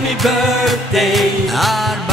Happy birthday.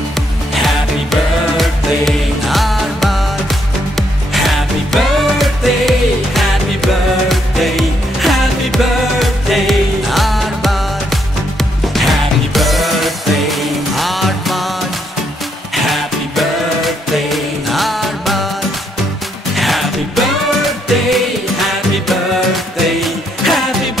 happy